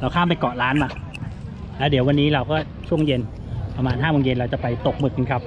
เราข้ามไปเกาะล้านมา แล้วเดี๋ยววันนี้เราก็ช่วงเย็นประมาณห้าโมงเย็นเราจะไปตกหมึกกันครับ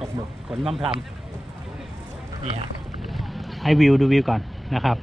ตกหมึกฝนมั่มพลำนี่ฮะให้วิวดูวิวก่อนนะครับ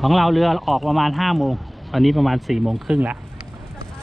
ของเราเรือออกประมาณห้าโมงตอนนี้ประมาณสี่โมงครึ่งแล้ว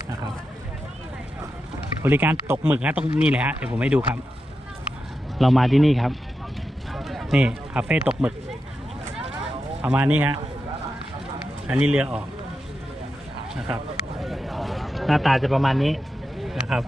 นะครับบริการตกหมึกนะต้องนี่เลยฮะเดี๋ยวผมให้ดูครับ เรามาที่นี่ครับ นี่คาเฟ่ตกหมึกประมาณนี้ฮะ อันนี้เรือออกนะครับ หน้าตาจะประมาณนี้นะครับ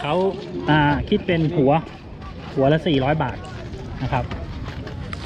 เขาอ่าคิดเป็นหัว หัวละสี่ร้อยบาทนะครับ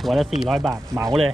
หัวละสี่ร้อยบาทเหมาเลย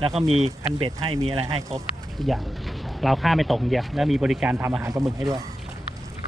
แล้วก็มีคันเบ็ดให้มีอะไรให้ครบทุกอย่าง เราค่าไม่ตกเดียวแล้วมีบริการทำอาหารปลาหมึกให้ด้วย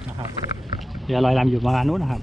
นะครับเรือลอยลำอยู่ประมาณนู้นนะครับ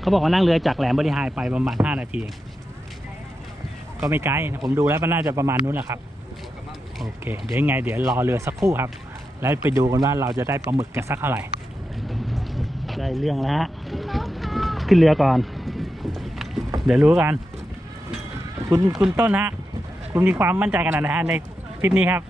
เขาบอกว่านั่งเรือจากแหลมบริหายไปประมาณ 5 นาทีเอง ก็ไม่ไกลผมดูแล้วมันน่าจะประมาณนู้นแหละครับ โอเค เดี๋ยวยังไง เดี๋ยวรอเรือสักครู่ครับ แล้วไปดูกันว่าเราจะได้ปลาหมึกกันสักเท่าไหร่ ได้เรื่องแล้วฮะขึ้นเรือก่อน เดี๋ยวรู้กัน คุณคุณต้นฮะ คุณมีความมั่นใจขนาดไหนฮะในทริปนี้ครับ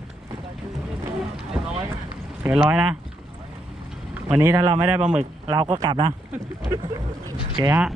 เสือร้อยนะ วันนี้ถ้าเราไม่ได้ปลาหมึกเราก็กลับนะโอเคฮะ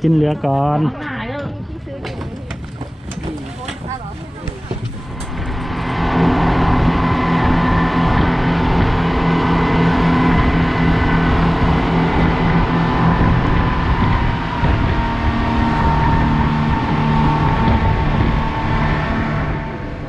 ขึ้นเรือก่อน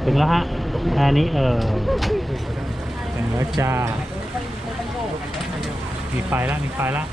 ถึงแล้วฮะ อันนี้เออถึงแล้วจ้า มีไฟแล้วมีไฟแล้ว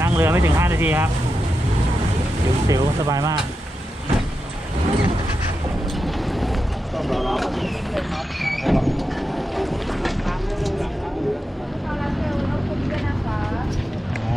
นั่งเรือไม่ถึง 5 นาทีครับสิวๆสบายมาก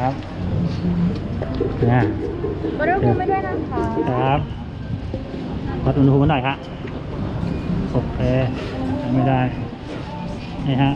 ครับนะบริภูมิไม่ด้วยนะคะ ครับ วัดอุณหภูมิหน่อยครับโอเคไม่ได้ นี่ฮะ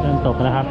เริ่มตกแล้วครับ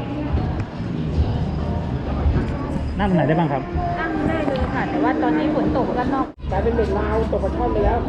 นั่งตรงไหนได้บ้างครับนั่งได้เลยค่ะ แต่ว่าตอนนี้ฝนตกกันนอกกลายเป็นเด็กลาวตกกระท่อมไปแล้ว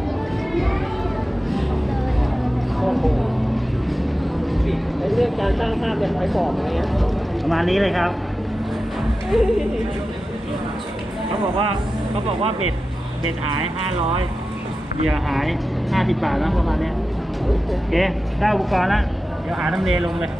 โอ้โหในเรื่องการสร้างภาพแบบไม้กรอบอะไรเงี้ยประมาณนี้เลยครับ เขาบอกว่า เขาบอกว่าเบ็ดเบ็ดหายห้าร้อยเหยื่อหายห้าสิบบาทแล้วประมาณเนี้ยโอเคได้อุปกรณ์แล้วเดี๋ยวหาน้ำเลลงเลย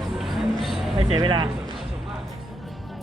ไม่เสียเวลา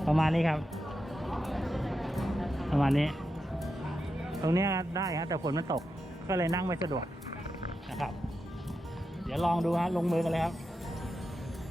ประมาณนี้ครับ ประมาณนี้ ตรงเนี้ยได้ครับแต่ฝนมันตกก็เลยนั่งไม่สะดวกนะครับ เดี๋ยวลองดูฮะลงมือกันเลยครับ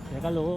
เดี๋ยวก็รู้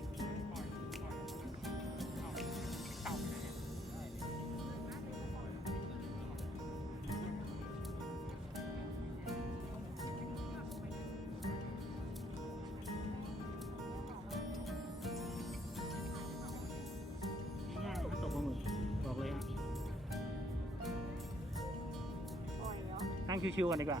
ชิวๆกันดีกว่า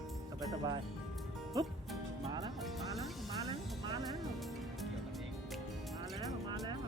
สบายๆปุ๊บมาแล้วมาแล้วมาแล้วมาแล้วมาแล้วมาแล้ว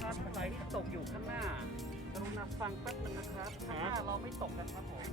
ครับไหลตกอยู่ข้างหน้ากรุณาฟังแป๊บนึงนะครับข้างหน้าเราไม่ตกกันครับผม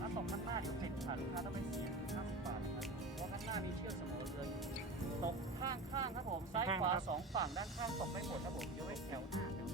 ถ้าตกข้างหน้าเดี๋ยวติดผ่านลูกค้าต้องไปเสียค่าสิบบาทครับเพราะข้างหน้ามีเชือกเสมอเรืออยู่ตก ข้างข้างๆครับผมซ้ายขวาครับสองฝั่งด้านข้างตกได้หมดครับผมยกเว้นแถวหน้า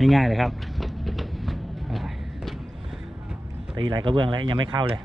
ง่ายๆเลยครับอ่าตีไหลกระเบื้องแล้วยังไม่เข้าเลย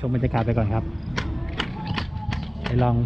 ชมบรรยากาศไปก่อนครับไปลอง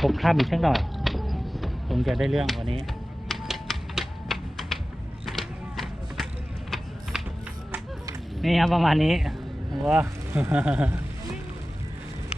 พบข้ามอีกสักหน่อยคงจะได้เรื่องวันนี้นี่ครับประมาณนี้ว้า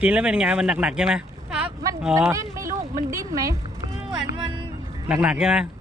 กินแล้วเป็นไงมันหนักๆใช่ไหมครับ มันอ๋อมันดิ้นไหมลูกมันดิ้นไหม เหมือนมัน หนักๆใช่ไหมหนั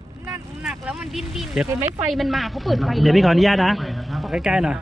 กหนักแล้วมันดิ้นดิ้นเดี๋ยว เห็นไหมไฟมันมาเขาเปิดไฟเดี๋ยวพี่ขออนุญาตนะขอใกล้ๆหน่อย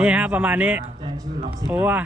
นี่ฮะประมาณนี้โอ้ว่า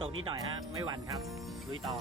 ตกนิดหน่อยฮะ ไม่หวั่นครับลุยต่อ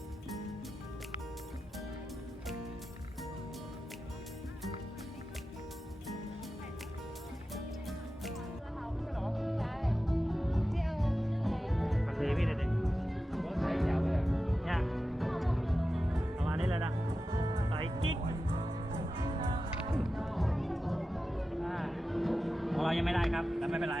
ไม่เป็นไร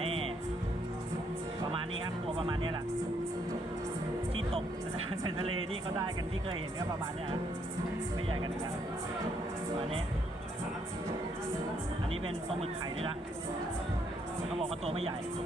นี่ ประมาณนี้ครับ ตัวประมาณนี้แหละ ที่ตกในทะเลที่เขาได้กันที่เคยเห็นก็ประมาณเนี้ยครับไม่ใหญ่กันนะครับประมาณนี้ อันนี้เป็นปลาหมึกไข่ด้วยนะเขาบอกว่าตัวไม่ใหญ่อื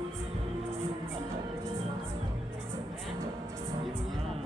ม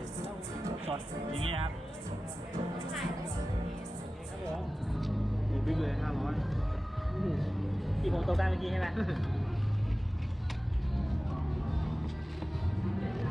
สดอย่างนี้นะครับมีบิ๊ กเลยห้าร้อยที่ผมตกได้เมื่อกี้ใช่ไหม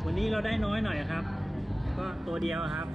วันนี้เราได้น้อยหน่อยครับ ก็ตัวเดียวครับ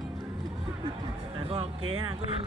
แต่ก็โอเคอะก็ยัง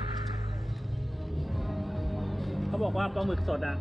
เขาบอกว่าปลาหมึกสดอะ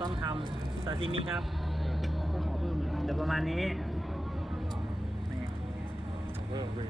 ต้องทำซาซิมิครับเดี๋ยวประมาณนี้นี่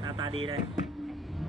หน้าตาดีเลย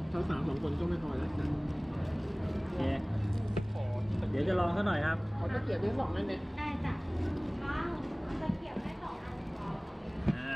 เท่าสามสองคนก็ไม่พอแล้วนะโอเคเดี๋ยวจะลองสักหน่อยครับเขาจะเกียบได้สองนั่นเนี่ยได้จ้ะว้าวจะเก็บได้สองอันอ่า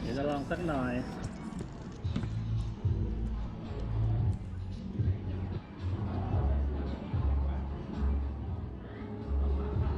เดี๋ยวจะลองสักหน่อย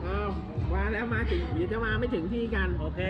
อ้าวมาแล้วมาถึงเดี๋ยวจะมาไม่ถึงที่กันโอเค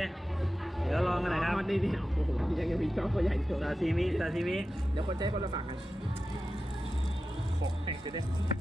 เดี๋ยวลองกันหน่อยครับอ๋อนี่นี่โอ้โหยังยังมีชอบตัวใหญ่เดียวซาซิมิซาซิมิเดี๋ยวคนใจคนละฝั่งกันปกแข่งจะได้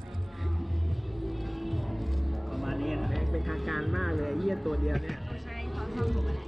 ทางการมากเลยเยี่ยตัวเดียวเนี่ยใช่ขอทำถูกอะไร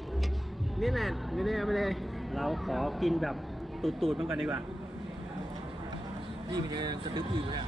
นี่แหละไม่ได้เอาไปเลยเราขอกินแบบตูดๆมันก่อนดีกว่านี่มันจะกระตึ๊บอยู่เนี่ย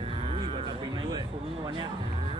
อุ้ยกว่าจะปิ้งด้วยคุ้มวันเนี้ย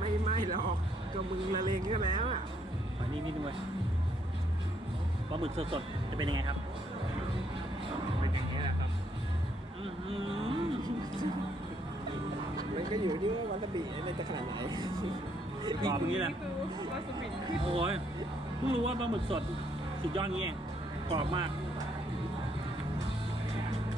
ไม่ไม่หรอกก็มึงละเลงก็แล้วอะขอนี่นิดนึงเว้ยปลาหมึกสดๆจะเป็นยังไงครับ เป็นอย่างนี้แหละครับ อื้อหือ มันก็อยู่ที่ว่าวาซาบิมันจะขนาดไหนกรอบอย่างนี้แหละโอ้ยเพิ่งรู้ว่าปลาหมึกสดสุดยอดอย่างนี้เองกรอบมาก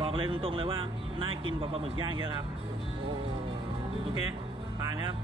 บอกเลยตรงๆเลยว่า น่ากินกว่าปลาหมึกย่างเยอะครับ โอ้โอเคผ่านครับ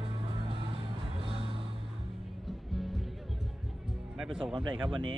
ไม่ประสบความสำเร็จครับวันนี้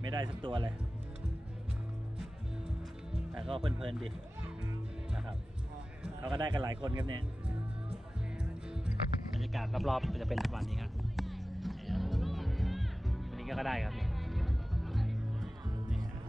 ไม่ได้สักตัวเลย แต่ก็เพลินๆดีนะครับ เขาก็ได้กันหลายคนครับเนี่ยบรรยากาศรอบๆจะเป็นประมาณนี้ครับวันนี้ก็ได้ครับนี่นี่ฮะ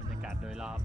บรรยากาศโดยรอบ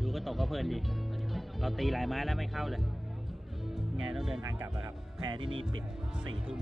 ดูก็ตกก็เพลินดี เราตีหลายไม้แล้วไม่เข้าเลย งต้องเดินทางกลับนะครับ แพที่นี่ปิดสี่ทุ่ม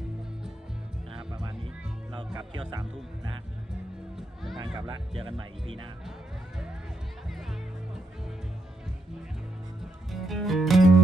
นะครับประมาณนี้เรากลับเที่ยวสามทุ่มนะฮะเดินทางกลับละเจอกันใหม่ EP หน้า Thank you.